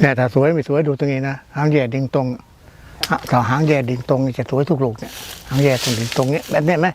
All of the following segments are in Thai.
แต่ถ้าสวยไม่สวยดูตรงนี้นะหางแย่ดิ่งตรงอะถ้าหางแย่ดิ่งตรงจะสวยทุกลูกเนี่ยหางแย่ตรงดิ่งตรงเนี้ยแบบนี้ไหม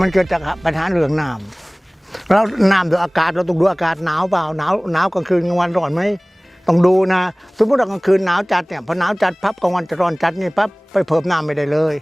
มันเกิดจากปัญหาเรื่องน้ำแล้วน้ำดูอากาศเราต้องดูอากาศหนาวเปล่าหนาวหนาวกลางคืนกลางวันร้อนไหมต้องดูนะ สมมติว่ากลางคืนหนาวจัดเนี่ยพอหนาวจัดพับกลางวันจะร้อนจัดนี่ปั๊บไปเพิ่มน้ำไม่ได้เลย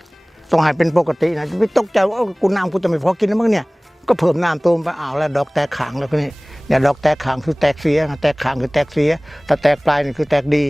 ต้องให้เป็นปกตินะไม่ตกใจว่ากูน้ำกูจะไม่พอกินแล้วมั้งเนี่ยก็เพิ่มน้ำตูมไปอ้าวแล้วดอกแตกขางแล้วนี่เนี่ยดอกแตกขางคือแตกเสียแตกขางคือแตกเสียแต่แตกปลายนี่คือแตกดี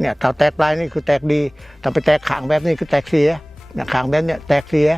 เนี่ยถ้าแตกปลายนี่คือแตกดีถ้าไปแตกขางแบบนี้คือแตกเสียเนี่ยขางแบบเนี้ยแตกเสีย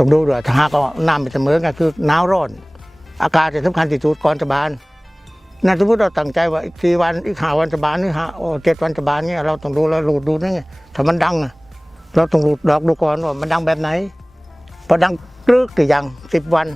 ต้องดูด้วยถ้าหากว่าน้ำไม่เสมอกันคือหนาวร้อน อากาศจะสำคัญที่สุดก่อนจะบานนั่นสมมติเราตั้งใจว่าอีกสี่วันอีกห้าวันจะบานนี่ฮะโอ้เจ็ดวันจะบานเนี่ยเราต้องดูแล้วรูดดูนี่ไงถ้ามันดัง เราต้องรูดดอกดูก่อนว่ามันดังแบบไหนพอดังกรึกกี่ยังสิบวัน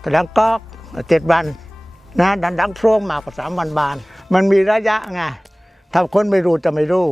แต่ดังก๊อกเจ็ดวันนะดังดังพร่งมากกว่าสามวันบาน มันมีระยะไงถ้าคนไม่รู้จะไม่รู้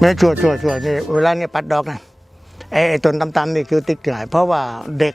ไม่ชัวร์ชัวร์ชัวร์นี่เวลาเนี่ยปัดดอกนะไอ้ต้นตำๆนี่คือติ๊กหายเพราะว่าเด็ก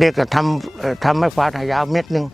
เด็กก็ทำทำให้ฟ้าทายาวเม็ดหนึ่ง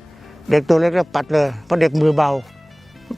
เด็กตัวเล็กก็ปัดเลยเพราะเด็กมือเบา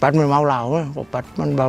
ปัดมือเมาเหลาบอกปัดมันเบา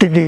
ติ๊กดี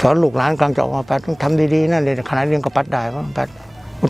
สอนลูกหลานกลางจะออกมาปัดต้องทำดีๆนะเด็กขนาดเรียนก็ปัดได้เพราปัด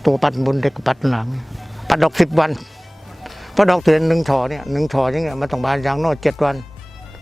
ตัวปัดบนเด็กปัดหลังปัดดอกสิบวันเพราะดอกเตือนหนึ่งถอเนี่ยหนึ่งถออย่างเงี้ยมันต้องบานอย่างน้อยเจ็ดวัน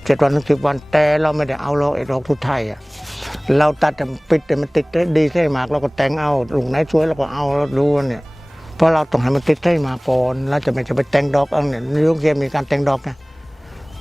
เจ็ดวันถึงสิบวัน แต่เราไม่ได้เอาเราไอ้ดอกทุไทยอะเราตัดแต่ปิดแต่มันติดได้ดีใช่หมากเราก็แต่งเอาลูกไหนสวยเราก็เอาเราดูเนี่ยเพราะเราต้องให้มันติดให้มาก่อนแล้วจะไม่จะไปแต่งดอกเอาเนี่ยในโรงเรียนมีการแต่งดอกนะ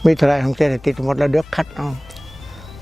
มีเท่าไรของเจนติดหมดแล้วเดี๋ยวคัดเอา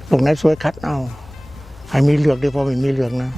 ลูกไหนสวยคัดเอาให้มีเหลือกดีพอไม่มีเหลือกนะ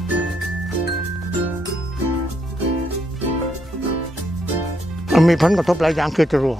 มันมีผลกระทบหลายอย่างคือจะรวง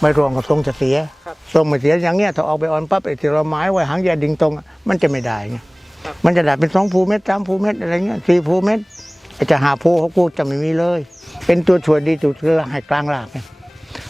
ไม่รวงก็ทรงจะเสียครับทรงไม่เสียอย่างเงี้ยถ้าออกไปอ่อนปั๊บไอ้ที่เราไม้ไว้หางแยดิ่งตรงอะมันจะไม่ได้ไงมันจะได้เป็นสองภูเม็ดสามภูเม็ดอะไรเงี้ยสี่ภูเม็ดไอ้จะหาภูเขากูจะไม่มีเลย เป็นตัวช่วยดีจุดคือให้กลางหลากเนี่ย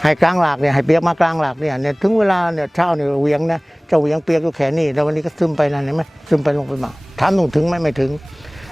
ให้กลางหลากเนี่ยให้เปียกมากลางหลากเนี่ยเนี่ยถึงเวลาเนี่ยเช้าเนี่ยเหวียงนะเจะเหวียงเปียกอยู่แค่นี้แล้ววันนี้ก็ซึมไปนั่นเห็นไหมซึมไปลงไปมาถามหนูถึงไหมไม่ถึง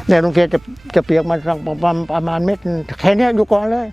เนี่ยลุงเทียนจะจะเปียกมาสักประมาณประมาณเม็ดนึงแค่เนี้ยอยู่ก่อนเลย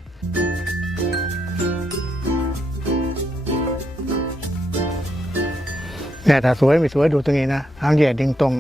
เนี่ยถ้าสวยไม่สวยดูตรงนี้นะหางแย่ดิ่งตรง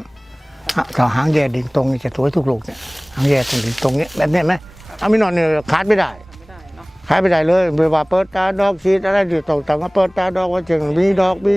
อะถ้าหางแย่ดิ่งตรงนี่จะสวยทุกลูกเนี่ยหางแย่ตรงดิ่งตรงเนี้ยแบบเนี้ยไหมเอาไม่นอนเนี่ยขาดไม่ได้ทำไม่ได้เนาะขายไม่ได้เลยไม่ว่าเปิดตาดอกชีดอะไรอยู่ตรงต่างๆเปิดตาดอกว่าจึงมีดอกมี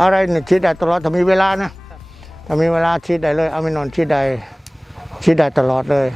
อะไรเนี่ยชีดได้ตลอดถ้ามีเวลานะถ้ามีเวลาชีดได้เลย เอาไม่นอนชีดได้ชีดได้ตลอดเลย